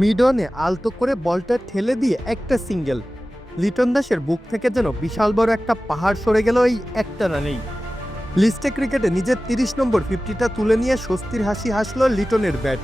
মিডনে আলতো করে বলটা ঠেলে দিয়ে একটা সিঙ্গেল। লিটন দাসের বুক থেকে যেন বিশাল বড় একটা পাহাড় সরে গেল এই একটা রানেই। লিস্টে ক্রিকেটে নিজের তিরিশ নম্বর ফিফটিটা তুলে নিয়ে স্বস্তির হাসি হাসল লিটনের ব্যাট।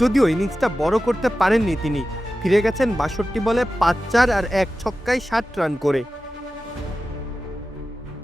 যদিও ইনিংসটা বড় করতে পারেননি তিনি, ফিরে গেছেন বাষট্টি বলে পাঁচ চার আর এক ছক্কায় ষাট রান করে।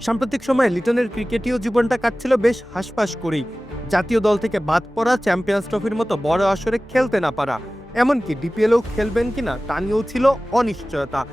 সাম্প্রতিক সময়ে লিটনের ক্রিকেটীয় জীবনটা কাটছিল বেশ হাসপাস করেই। জাতীয় দল থেকে বাদ পড়া চ্যাম্পিয়ন্স ট্রফির মতো বড় আসরে খেলতে না পারা। এমনকি ডিপিএলও খেলবেন কিনা তা নিয়েও ছিল অনিশ্চয়তা।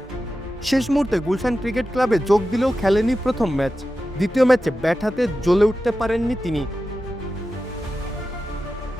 শেষ মুহূর্তে গুলশান ক্রিকেট ক্লাবে যোগ দিলেও খেলেনি প্রথম ম্যাচ। দ্বিতীয় ম্যাচে ব্যাট হাতে জ্বলে উঠতে পারেননি তিনি।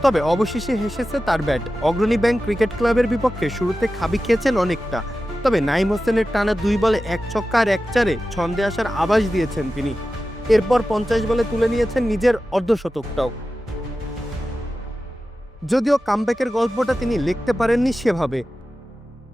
তবে অবশেষে হেসেছে তার ব্যাট। অগ্রণী ব্যাংক ক্রিকেট ক্লাবের বিপক্ষে শুরুতে খাবি খেয়েছেন অনেকটা। তবে নাইম হোসেনের টানা দুই বলে এক ছক্কা আর এক চারে ছন্দে আসার আভাস দিয়েছেন তিনি। এরপর পঞ্চাশ বলে তুলে নিয়েছেন নিজের অর্ধশতকটাও। যদিও কামব্যাকের গল্পটা তিনি লিখতে পারেননি সেভাবে।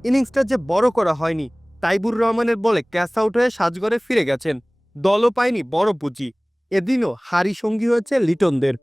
ইনিংসটা যে বড় করা হয়নি তাইবুর রহমানের বলে ক্যাচ আউট হয়ে সাজগড়ে ফিরে গেছেন। দলও পায়নি বড় পুঁজি। এদিনও হারি সঙ্গী হয়েছে লিটনদের।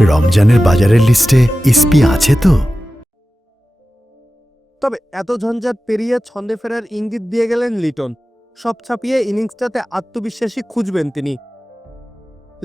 রমজানের বাজারের লিস্টে ইসপি আছে তো? তবে এত ঝঞ্ঝাট পেরিয়ে ছন্দে ফেরার ইঙ্গিত দিয়ে গেলেন লিটন। সব ছাপিয়ে ইনিংসটাতে আত্মবিশ্বাসী খুঁজবেন তিনি।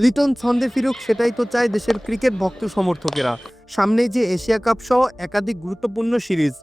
লিটন ছন্দে ফিরুক, সেটাই তো চায় দেশের ক্রিকেট ভক্ত সমর্থকেরা। সামনে যে এশিয়া কাপ সহ একাধিক গুরুত্বপূর্ণ সিরিজ।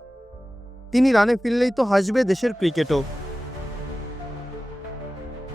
তিনি রানে ফিরলেই তো হাসবে দেশের ক্রিকেটও।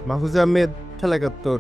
মাহুজ আহমেদ খেলাকাত্তর